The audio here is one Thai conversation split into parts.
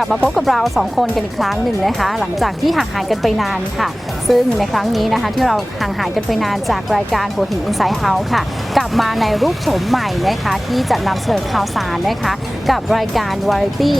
กลับมาพบกับเราสองคนกันอีกครั้งหนึ่งนะคะ หลังจากที่ห่างหายกันไปนานค่ะ ซึ่งในครั้งนี้นะคะที่เราห่างหายกันไปนานจากรายการหัวหิน Inside Out ค่ะ กลับมาในรูปโฉมใหม่นะคะ ที่จะนำเสนอข่าวสารนะคะ กับรายการวาไรตี้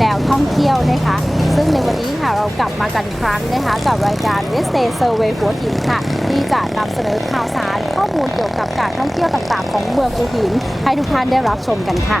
แนวท่องเที่ยวนะคะ ซึ่งในวันนี้ค่ะเรากลับมากันอีกครั้งนะคะ กับรายการ w e s t Day Survey หัวหินค่ะ ที่จะนำเสนอข่าวสารข้อมูลเกี่ยวกับการท่องเที่ยวต่างๆ ของเมืองหัวหิน ให้ทุกท่านได้รับชมกันค่ะ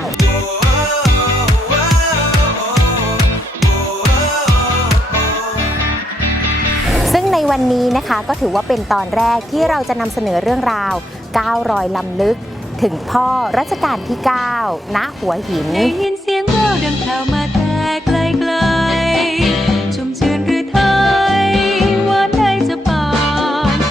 วันนี้นะคะ ก็ถือว่าเป็นตอนแรกที่เราจะนำเสนอเรื่องราว9รอยลำลึก ถึงพ่อรัชกาลที่ 9 ณหัวหิน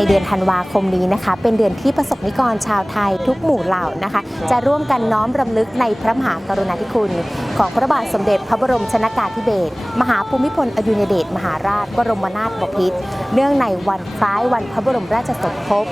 ในเดือนธันวาคมนี้นะคะ เป็นเดือนที่ประสบนิกรชาวไทยทุกหมู่เหล่านะคะ จะร่วมกันน้อมรำลึกในพระมหากรุณาธิคุณ ของพระบาทสมเด็จพระบรมชนากาธิเบศรมหาภูมิพลอดุลยเดชมหาราชบรมนาถบพิตรเนื่องในวันคล้ายวันพระบรมราชสมภพ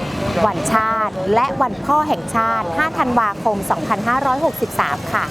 วันชาติ และวันพ่อแห่งชาติ 5 ธันวาคม 2563 ค่ะ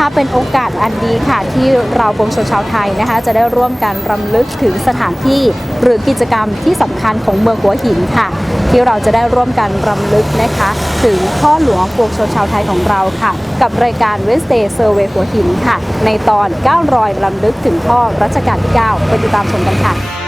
นี้นะคะเป็นโอกาสอันดีค่ะ ที่เราปวงชนชาวไทยนะคะ จะได้ร่วมกันรำลึกถึงสถานที่หรือกิจกรรมที่สำคัญของเมืองหัวหินค่ะ ที่เราจะได้ร่วมกันรำลึกนะคะ ถึงพ่อหลวงปวงชนชาวไทยของเราค่ะ กับรายการ West Day Survey หัวหินค่ะ ในตอน900รำลึกถึงพ่อรัชกาลที่ 9 ไปติดตามชมกันค่ะ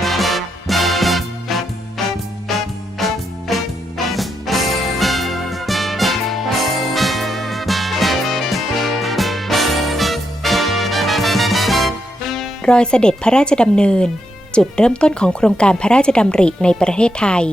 รอยเสด็จพระราชดำเนิน จุดเริ่มต้นของโครงการพระราชดำริในประเทศไทย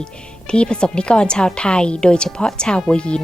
ที่ประสบนิกรชาวไทย โดยเฉพาะชาวหัวหิน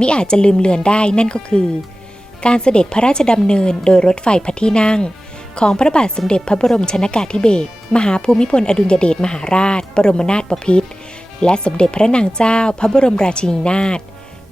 มิอาจจะลืมเลือนได้นั่นก็คือ การเสด็จพระราชดำเนินโดยรถไฟพระที่นั่ง ของพระบาทสมเด็จพระบรมชนากาธิเบศรมหาภูมิพลอดุลยเดชมหาราช บรมนาถบพิตรและสมเด็จพระนางเจ้า พระบรมราชินีนาถ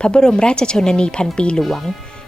พระบรมราชชนนีพันปีหลวง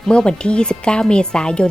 เมื่อวันที่ 29 เมษายน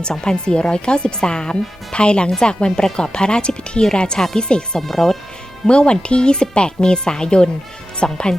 2493 ภายหลังจากวันประกอบพระราชพิธีราชาพิเศษสมรส เมื่อวันที่ 28 เมษายน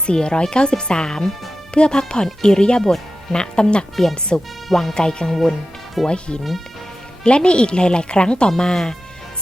2493 เพื่อพักผ่อนอิริยาบถณตำหนักเปี่ยมสุข วังไกลกังวล หัวหิน และในอีกหลาย ๆ ครั้งต่อมา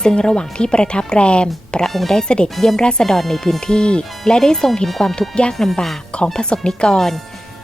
ซึ่งระหว่างที่ประทับแรม พระองค์ได้เสด็จเยี่ยมราษฎรในพื้นที่ และได้ทรงเห็นความทุกข์ยากลำบากของประสบนิกร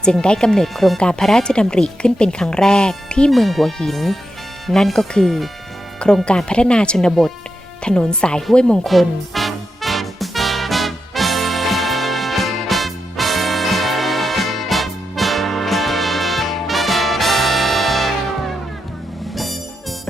จึงได้กำเนิดโครงการพระราชดำริขึ้นเป็นครั้งแรกที่เมืองหัวหิน นั่นก็คือ โครงการพัฒนาชนบท ถนนสายห้วยมงคล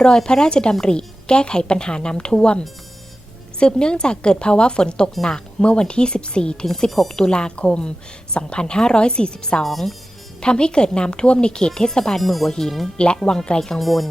รอยพระราชดำริแก้ไขปัญหาน้ำท่วม สืบเนื่องจากเกิดภาวะฝนตกหนักเมื่อวันที่ 14 ถึง 16 ตุลาคม 2542 ทำให้เกิดน้ำท่วมในเขตเทศบาลเมืองหัวหิน และวังไกลกังวล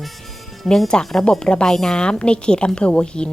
เนื่องจากระบบระบายน้ำในเขตอำเภอหัวหิน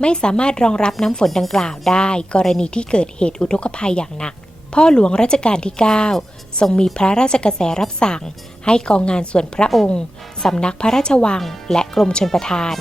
ไม่สามารถรองรับน้ำฝนดังกล่าวได้ กรณีที่เกิดเหตุอุทกภัยอย่างหนัก พ่อหลวงรัชกาลที่ 9 ทรงมีพระราชกระแสรับสั่ง ให้กองงานส่วนพระองค์สำนักพระราชวัง และกรมชนประทาน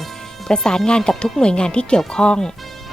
ประสานงานกับทุกหน่วยงานที่เกี่ยวข้อง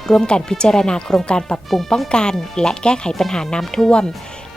ร่วมกันพิจารณาโครงการปรับปรุงป้องกัน และแก้ไขปัญหาน้ำท่วม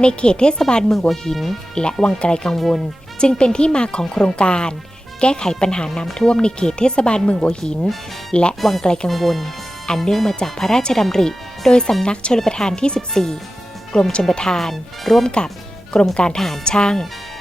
ในเขตเทศบาลเมืองหัวหิน และวังไกลกังวล จึงเป็นที่มาของโครงการ แก้ไขปัญหาน้ำท่วมในเขตเทศบาลเมืองหัวหิน และวังไกลกังวล อันเนื่องมาจากพระราชดำริ โดยสำนักชลประทานที่ 14 กรมชลประทาน ร่วมกับกรมการทหารช่าง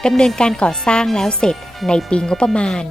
ดำเนินการก่อสร้างแล้วเสร็จในปีงบประมาณ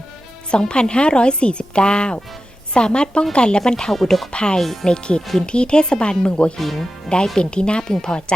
2549 สามารถป้องกันและบรรเทาอุทกภัย ในเขตพื้นที่เทศบาลเมืองหัวหิน ได้เป็นที่น่าพึงพอใจ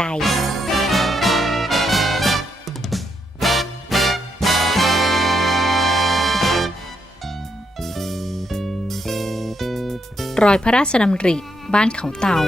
รอยพระราชดำริ บ้านเขาเต่า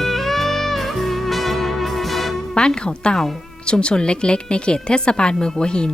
บ้านเขาเต่า ชุมชนเล็กๆ ในเขตเทศบาลเมืองหัวหิน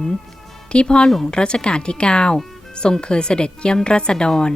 ที่พ่อหลวงรัชกาลที่ 9 ทรงเคยเสด็จเยี่ยมราษฎร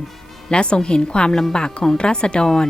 และทรงเห็นความลำบากของราษฎร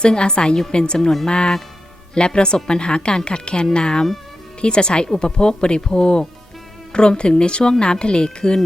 ซึ่งอาศัยอยู่เป็นจำนวนมาก และประสบปัญหาการขาดแคลนน้ำที่จะใช้อุปโภคบริโภค รวมถึงในช่วงน้ำทะเลขึ้น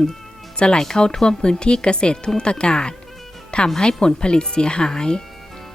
จะไหลเข้าท่วมพื้นที่เกษตรทุ่งตะกาศทำให้ผลผลิตเสียหาย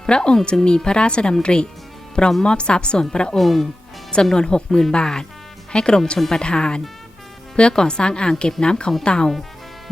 พระองค์จึงมีพระราชดำริพร้อมมอบทรัพย์ส่วนพระองค์จำนวน 60,000 บาท ให้กรมชนประทาน เพื่อก่อสร้างอ่างเก็บน้ำเขาเต่า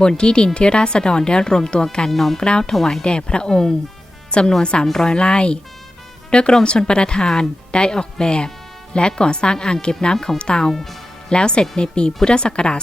บนที่ดินที่ราษฎรได้รวมตัวกันน้อมเกล้าถวายแด่พระองค์จำนวน 300 ไร่ โดยกรมชนประทานได้ออกแบบ และก่อสร้างอ่างเก็บน้ำเขาเตา แล้วเสร็จในปีพุทธศักราช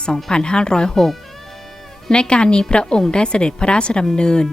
2506 ในการนี้พระองค์ได้เสด็จพระราชดำเนิน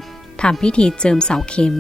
ทำพิธีเจิมเสาเข็ม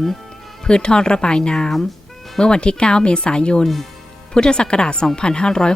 พื้นท่อระบายน้ำเมื่อวันที่ 9 เมษายน พุทธศักราช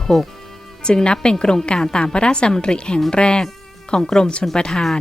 2506 จึงนับเป็นโครงการตามพระราชดำริแห่งแรก ของกรมชนประทาน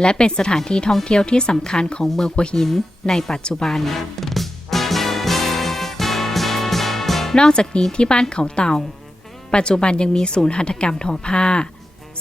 และเป็นสถานที่ท่องเที่ยวที่สำคัญของเมืองหัวหินในปัจจุบัน นอกจากนี้ที่บ้านเขาเต่า ปัจจุบันยังมีศูนย์หัตถกรรมทอผ้า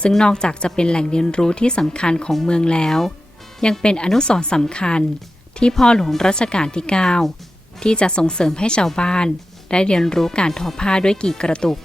ซึ่งนอกจากจะเป็นแหล่งเรียนรู้ที่สำคัญของเมืองแล้ว ยังเป็นอนุสรณ์สำคัญที่พ่อหลวงรัชกาลที่ 9 ที่จะส่งเสริมให้ชาวบ้านได้เรียนรู้การทอผ้าด้วยกี่กระตุก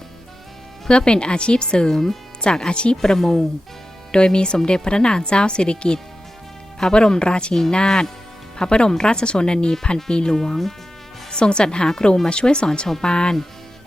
เพื่อเป็นอาชีพเสริมจากอาชีพประมง โดยมีสมเด็จพระนางเจ้าสิริกิติ์ พระบรมราชินีนาถ พระบรมราชชนนีพันปีหลวง ทรงจัดหาครูมาช่วยสอนชาวบ้าน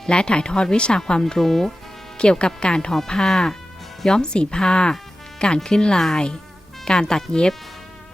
และถ่ายทอดวิชาความรู้ เกี่ยวกับการทอผ้า ย้อมสีผ้า การขึ้นลาย การตัดเย็บ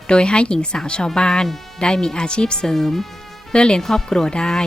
โดยให้หญิงสาวชาวบ้านได้มีอาชีพเสริม เพื่อเลี้ยงครอบครัวได้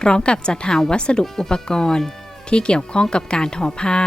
พร้อมกับจัดหาวัสดุอุปกรณ์ที่เกี่ยวข้องกับการทอผ้า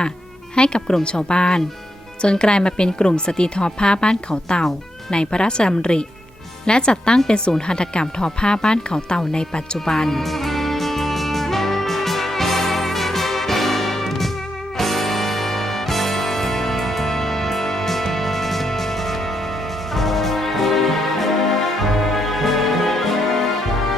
ให้กับกลุ่มชาวบ้าน นกลายมาเป็นกลุ่มสตรีทอผ้าบ้านเขาเต่า ในพระราชดำริ และจัดตั้งเป็นศูนย์หัตถกรรมทอผ้าบ้านเขาเต่าในปัจจุบัน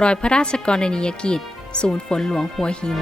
รอยพระราชกรณียกิจ ศูนย์ฝนหลวงหัวหิน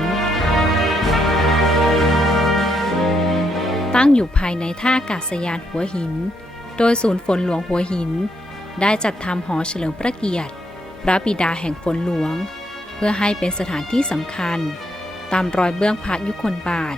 ตั้งอยู่ภายในท่าอากาศยานหัวหิน โดยศูนย์ฝนหลวงหัวหิน ได้จัดทำหอเฉลิมพระเกียรติ พระบิดาแห่งฝนหลวง เพื่อให้เป็นสถานที่สำคัญ ตามรอยเบื้องพระยุคลบาท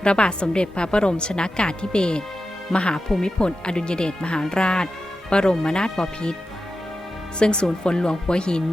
พระบาทสมเด็จพระบรมชนากาธิเบศร มหาภูมิพลอดุลยเดชมหาราช บรมนาถบพิตร ซึ่งศูนย์ฝนหลวงหัวหิน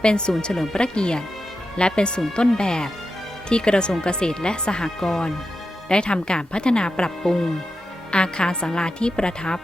เป็นศูนย์เฉลิมพระเกียรติ และเป็นศูนย์ต้นแบบ ที่กระทรวงเกษตรและสหกรณ์ ได้ทำการพัฒนาปรับปรุง อาคารศาลาที่ประทับ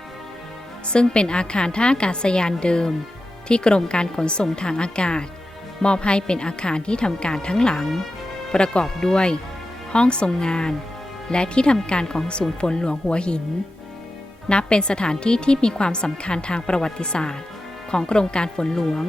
ซึ่งเป็นอาคารท่าอากาศยานเดิม ที่กรมการขนส่งทางอากาศ มอบให้เป็นอาคารที่ทำการทั้งหลัง ประกอบด้วย ห้องทรงงาน และที่ทำการของศูนย์ฝนหลวงหัวหิน นับเป็นสถานที่ที่มีความสำคัญทางประวัติศาสตร์ ของโครงการฝนหลวง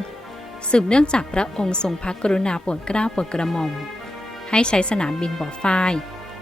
สืบเนื่องจากพระองค์ทรงพระกรุณาโปรดเกล้าโปรดกระหม่อมให้ใช้สนามบินบ่อฝ้าย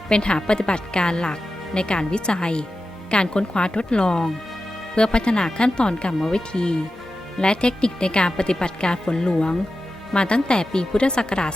เป็นฐานปฏิบัติการหลักในการวิจัย การค้นคว้าทดลอง เพื่อพัฒนาขั้นตอนกรรมวิธี และเทคนิคในการปฏิบัติการฝนหลวง มาตั้งแต่ปีพุทธศักราช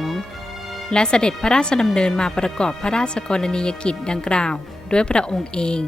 2512 และเสด็จพระราชดำเนินมาประกอบพระราชกรณียกิจดังกล่าว ด้วยพระองค์เอง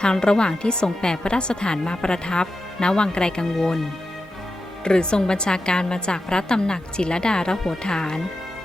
ทางระหว่างที่ทรงแปรพระราชฐานมาประทับณวังไกลกังวล หรือทรงบัญชาการมาจากพระตำหนักจิรดาระโหฐาน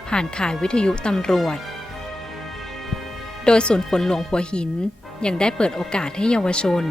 ผ่านข่ายวิทยุตำรวจ โดยศูนย์ฝนหลวงหัวหิน ยังได้เปิดโอกาสให้เยาวชน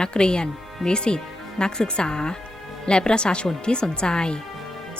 นักเรียน นิสิต นักศึกษา และประชาชนที่สนใจ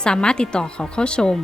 สามารถติดต่อขอเข้าชม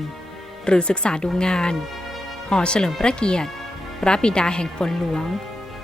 หรือศึกษาดูงาน หอเฉลิมพระเกียรติ พระบิดาแห่งฝนหลวง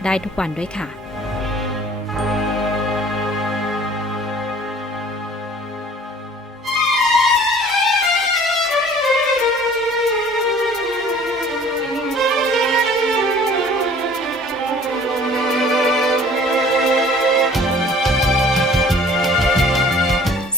ได้ทุกวันด้วยค่ะ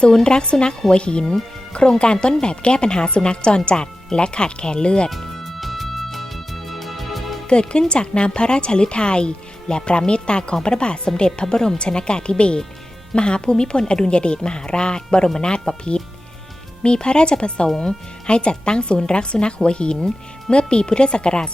ศูนย์รักสุนัขหัวหิน โครงการต้นแบบแก้ปัญหาสุนัขจรจัด และขาดแคลนเลือด เกิดขึ้นจากน้ำพระราชฤทัย และพระเมตตาของพระบาทสมเด็จพระบรมชนากาธิเบศรมหาภูมิพลอดุลยเดชมหาราช บรมนาถบพิตรมีพระราชประสงค์ ให้จัดตั้งศูนย์รักสุนัขหัวหิน เมื่อปีพุทธศักราช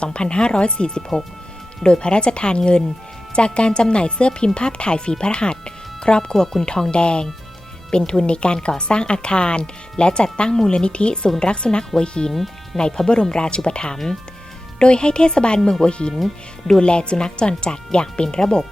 2546 โดยพระราชทานเงิน จากการจำหน่ายเสื้อพิมพ์ภาพถ่ายฝีพระหัตถ์ครอบครัวคุณทองแดง เป็นทุนในการก่อสร้างอาคาร และจัดตั้งมูลนิธิศูนย์รักสุนัขหัวหิน ในพระบรมราชูปถัมภ์ โดยให้เทศบาลเมืองหัวหิน ดูแลสุนัขจรจัดอย่างเป็นระบบ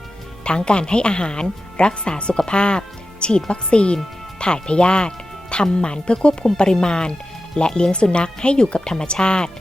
ทั้งการให้อาหาร รักษาสุขภาพ ฉีดวัคซีน ถ่ายพยาธิทำหมันเพื่อควบคุมปริมาณ และเลี้ยงสุนัขให้อยู่กับธรรมชาติ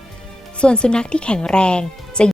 ส่วนสุนัขที่แข็งแรงจะ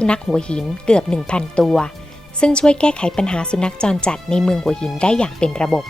สุนัขหัวหินเกือบ 1,000 ตัว ซึ่งช่วยแก้ไขปัญหาสุนัขจรจัดในเมืองหัวหินได้อย่างเป็นระบบ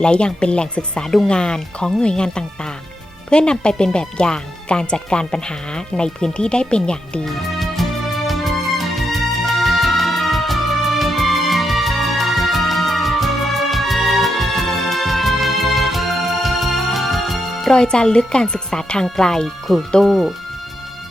และยังเป็นแหล่งศึกษาดูงานของหน่วยงานต่างๆ เพื่อนำไปเป็นแบบอย่างการจัดการปัญหาในพื้นที่ได้เป็นอย่างดีรอยจารึกการศึกษาทางไกลครูตู้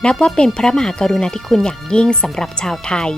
นับว่าเป็นพระมหากรุณาธิคุณอย่างยิ่งสำหรับชาวไทย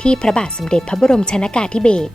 ที่พระบาทสมเด็จพระบรมชนากาธิเบศร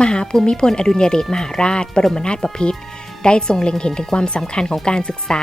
มหาภูมิพลอดุลยเดชมหาราช บรมนาถบพิตรได้ทรงเล็งเห็นถึงความสำคัญของการศึกษา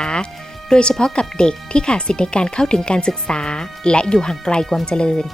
โดยเฉพาะกับเด็กที่ขาดสิทธิในการเข้าถึงการศึกษา และอยู่ห่างไกลความเจริญ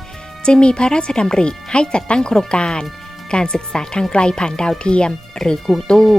จึงมีพระราชดำริให้จัดตั้งโครงการ การศึกษาทางไกลผ่านดาวเทียม หรือครูตู้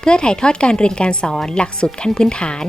เพื่อถ่ายทอดการเรียนการสอนหลักสูตรขั้นพื้นฐาน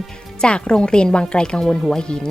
จากโรงเรียนวังไกลกังวลหัวหิน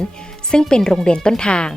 ซึ่งเป็นโรงเรียนต้นทาง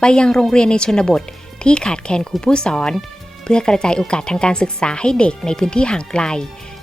ไปยังโรงเรียนในชนบทที่ขาดแคลนครูผู้สอน เพื่อกระจายโอกาสทางการศึกษาให้เด็กในพื้นที่ห่างไกล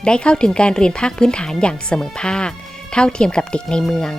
ได้เข้าถึงการเรียนภาคพื้นฐานอย่างเสมอภาค เท่าเทียมกับเด็กในเมือง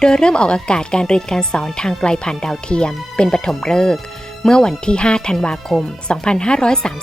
โดยเริ่มออกอากาศการเรียนการสอนทางไกลผ่านดาวเทียม เป็นปฐมฤกษ์เมื่อวันที่ 5 ธันวาคม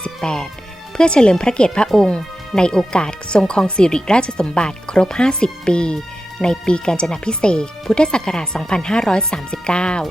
2538 เพื่อเฉลิมพระเกียรติพระองค์ ในโอกาสทรงครองสิริราชสมบัติครบ 50 ปี ในปีการจนาพิเศษพุทธศักราช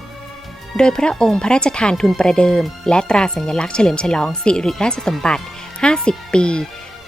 2539 โดยพระองค์พระราชทานทุนประเดิม และตราสัญลักษณ์เฉลิมฉลองสิริราชสมบัติ 50 ปี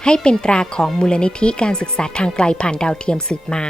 ให้เป็นตราของมูลนิธิการศึกษาทางไกลผ่านดาวเทียมสืบมา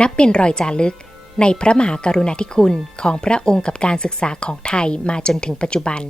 นับเป็นรอยจารึกในพระมหากรุณาธิคุณของพระองค์กับการศึกษาของไทยมาจนถึงปัจจุบัน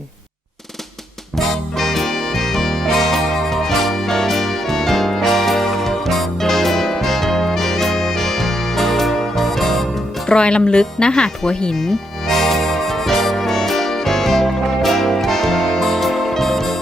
รอยลำลึกณหาดหัวหิน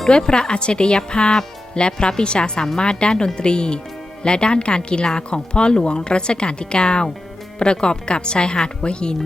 ด้วยพระอัจฉริยภาพ และพระปิชาสามารถด้านดนตรี และด้านการกีฬาของพ่อหลวงรัชกาลที่ 9 ประกอบกับชายหาดหัวหิน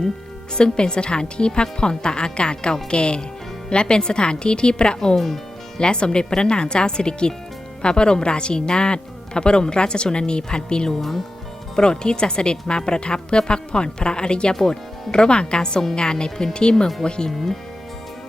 ซึ่งเป็นสถานที่พักผ่อนตากอากาศเก่าแก่ และเป็นสถานที่ที่พระองค์ และสมเด็จพระนางเจ้าสิริกิติ์พระบรมราชินีนาถพระบรมราชชนนีพันปีหลวง ปรดที่จะเสด็จมาประทับเพื่อพักผ่อนพระอริยบท ระหว่างการทรงงานในพื้นที่เมืองหัวหิน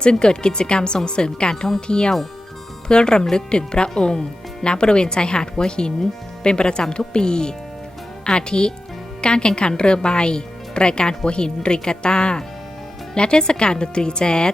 จึงเกิดกิจกรรมส่งเสริมการท่องเที่ยว เพื่อรำลึกถึงพระองค์ณบริเวณชายหาดหัวหิน เป็นประจำทุกปี อาทิ การแข่งขันเรือใบ รายการหัวหินริกาตาและเทศกาลดนตรีแจ๊ส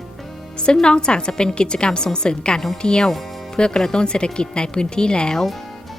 ซึ่งนอกจากจะเป็นกิจกรรมส่งเสริมการท่องเที่ยว เพื่อกระตุ้นเศรษฐกิจในพื้นที่แล้ว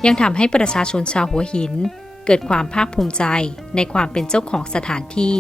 ยังทำให้ประชาชนชาวหัวหิน เกิดความภาคภูมิใจในความเป็นเจ้าของสถานที่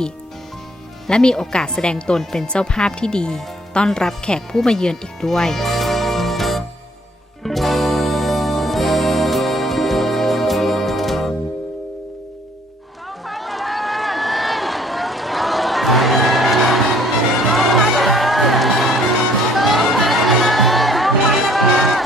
และมีโอกาสแสดงตนเป็นเจ้าภาพที่ดี ต้อนรับแขกผู้มาเยือนอีกด้วย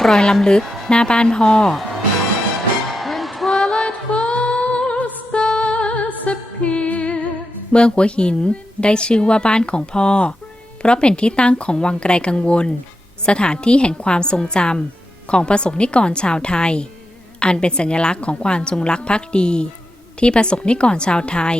รอยลำลึกหน้าบ้านพ่อ เมืองหัวหินได้ชื่อว่าบ้านของพ่อ เพราะเป็นที่ตั้งของวังไกลกังวล สถานที่แห่งความทรงจำของประสบนิกรชาวไทย อันเป็นสัญลักษณ์ของความจงรักภักดี ที่ประสบนิกรชาวไทย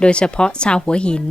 โดยเฉพาะชาวหัวหิน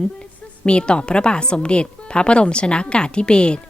มีต่อพระบาทสมเด็จ พระบรมชนากาธิเบศร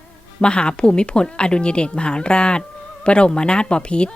มหาภูมิพลอดุลยเดชมหาราช บรมนาถบพิตร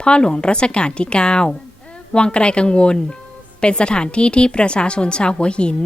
พ่อหลวงรัชกาลที่ 9 วังไกลกังวล เป็นสถานที่ที่ประชาชนชาวหัวหิน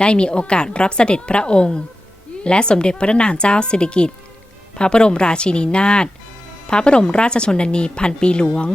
ได้มีโอกาสรับเสด็จพระองค์ และสมเด็จพระนางเจ้าสิริกิติ์พระบรมราชินีนาถพระบรมราชชนนีพันปีหลวง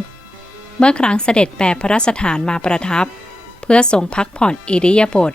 เมื่อครั้งเสด็จแปรพระราชฐานมาประทับ เพื่อทรงพักผ่อนอิริยาบถ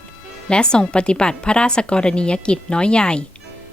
และทรงปฏิบัติพระราชกรณียกิจน้อยใหญ่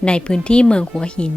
ในพื้นที่เมืองหัวหิน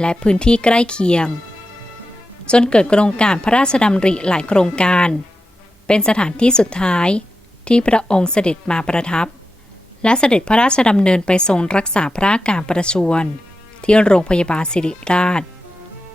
และพื้นที่ใกล้เคียง จนเกิดโครงการพระราชดำริหลายโครงการ เป็นสถานที่สุดท้ายที่พระองค์เสด็จมาประทับ และเสด็จพระราชดำเนินไปทรงรักษาพระาการประชวรที่โรงพยาบาลสิริราช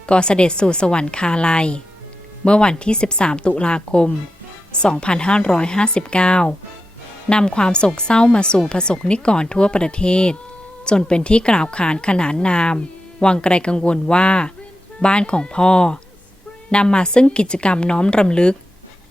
ก็เสด็จสู่สวรรคาลัย เมื่อวันที่ 13 ตุลาคม 2559 นำความโศกเศร้ามาสู่ประสบนิกรทั่วประเทศ จนเป็นที่กล่าวขานขนานนาม วังไกลกังวลว่า บ้านของพ่อนำมาซึ่งกิจกรรมน้อมรำลึก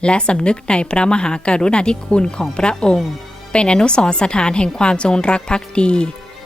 และสำนึกในพระมหากรุณาธิคุณของพระองค์ เป็นอนุสรณ์สถานแห่งความจงรักภักดี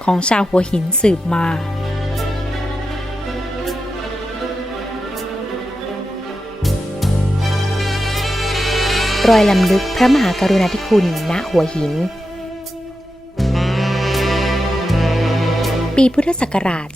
ของชาวหัวหินสืบมารอยลำลึกพระมหากรุณาธิคุณณหัวหิน ปีพุทธศักราช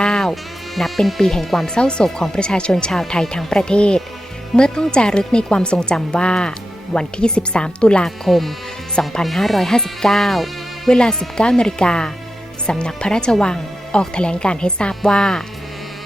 2559 นับเป็นปีแห่งความเศร้าโศกของประชาชนชาวไทยทั้งประเทศ เมื่อต้องจารึกในความทรงจำว่า วันที่ 13 ตุลาคม 2559 เวลา 19นาฬิกาสำนักพระราชวังออกแถลงการให้ทราบว่า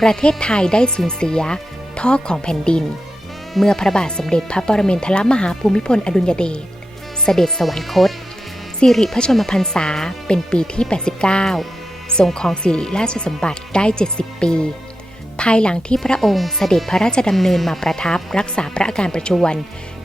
ประเทศไทยได้สูญเสียพ่อของแผ่นดิน เมื่อพระบาทสมเด็จพระปรมินทรมหาภูมิพลอดุลยเดชเสด็จสวรรคตสิริพระชนมพรรษาเป็นปีที่ 89 ทรงครองสิริราชสมบัติได้ 70 ปี ภายหลังที่พระองค์เสด็จพระราชดำเนินมาประทับรักษาพระอาการประชวร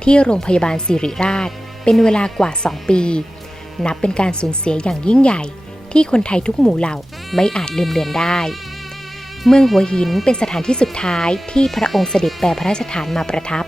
ที่โรงพยาบาลสิริราช เป็นเวลากว่า 2 ปี นับเป็นการสูญเสียอย่างยิ่งใหญ่ ที่คนไทยทุกหมู่เหล่าไม่อาจลืมเลือนได้ เมืองหัวหินเป็นสถานที่สุดท้ายที่พระองค์เสด็จแปรพระราชฐานมาประทับ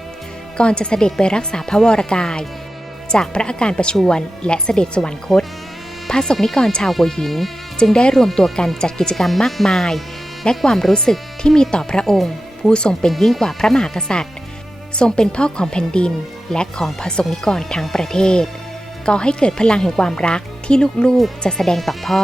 ก่อนจะเสด็จไปรักษาพระวรกาย จากพระอาการประชวรและเสด็จสวรรคตพระสงนิกรชาวหัวหินจึงได้รวมตัวกันจัดกิจกรรมมากมาย และความรู้สึกที่มีต่อพระองค์ ผู้ทรงเป็นยิ่งกว่าพระมหากษัตริย์ ทรงเป็นพ่อของแผ่นดิน และของพระสงฆ์นิกรทั้งประเทศก่อให้เกิดพลังแห่งความรักที่ลูกๆจะแสดงต่อพ่อ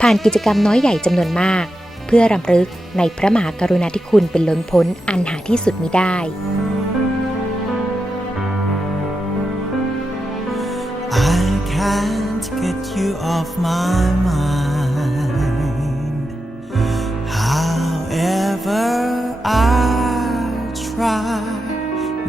ผ่านกิจกรรมน้อยใหญ่จำนวนมาก เพื่อรำลึกในพระมหากรุณาธิคุณเป็นล้นพ้นอันหาที่สุดมิได้ I can't get you off my mind. However, I try,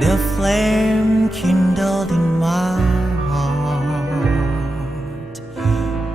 the flame kindled in my heart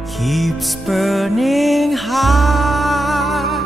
keeps burning high.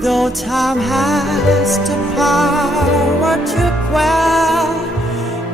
Though time has the power to quell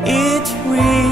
it really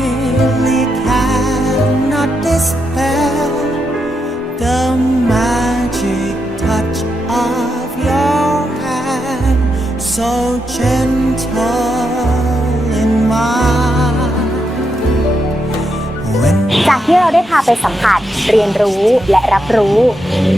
so gentle in mine. When จากที่เราได้พาไปสัมผัส เรียนรู้และรับรู้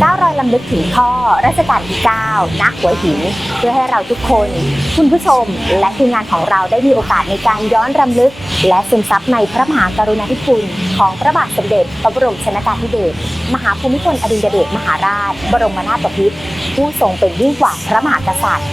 ก้าวรอยลำลึกถึงพ่อรัชกาลที่9ณหัวหิน เพื่อให้เราทุกคน คุณผู้ชม และทีมงานของเราได้มีโอกาสในการย้อนรำลึก และซึมซับในพระมหากรุณาธิคุณของพระบาทสมเด็จพระบรมชนกาธิเบศรมหาภูมิพลอดุลยเดชมหาราช บรมนาถบพิตรผู้ทรงเป็นยิ่งกว่าพระมหากษัตริย์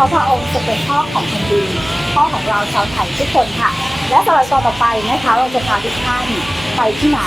ราะพระองค์จะเป็นพ่อของแผ่นดินพ่อของเราชาวไทยทุกคนค่ะ และสำหรับตอนต่อไปนะคะเราจะพาทุกท่านไปที่ไหน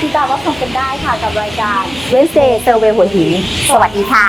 ติดตามรับชมกันได้ค่ะกับรายการ Wednesday Survey หัวหินสวัสดีค่ะ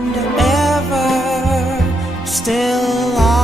and ever still